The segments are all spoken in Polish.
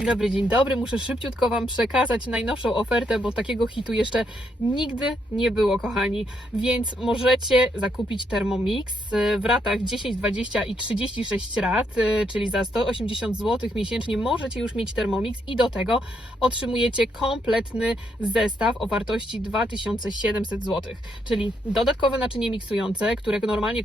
Dzień dobry, dzień dobry. Muszę szybciutko Wam przekazać najnowszą ofertę, bo takiego hitu jeszcze nigdy nie było, kochani. Więc możecie zakupić Thermomix y, w ratach 10, 20 i 36 rat, y, czyli za 180 zł miesięcznie możecie już mieć Thermomix i do tego otrzymujecie kompletny zestaw o wartości 2700 zł, czyli dodatkowe naczynie miksujące, które normalnie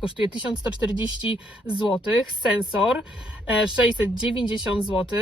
kosztuje 1140 zł, sensor e, 690 zł.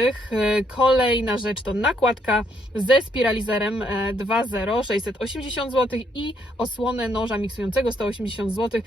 Kolejna rzecz to nakładka ze spiralizerem e, 2.0 680 zł i osłonę noża miksującego 180 zł.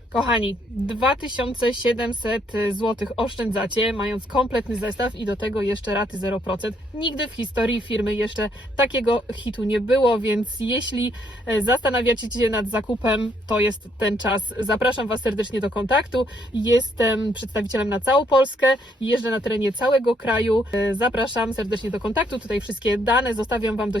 Kochani, 2700 zł oszczędzacie, mając kompletny zestaw i do tego jeszcze raty 0%. Nigdy w historii firmy jeszcze takiego hitu nie było, więc jeśli e, zastanawiacie się nad zakupem, to jest ten czas. Zapraszam Was serdecznie do kontaktu. Jestem przedstawicielem na całą Polskę, jeżdżę na terenie całego kraju. E, Zapraszam serdecznie do kontaktu. Tutaj wszystkie dane zostawiam Wam do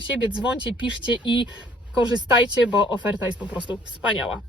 siebie. Dzwońcie, piszcie i korzystajcie, bo oferta jest po prostu wspaniała.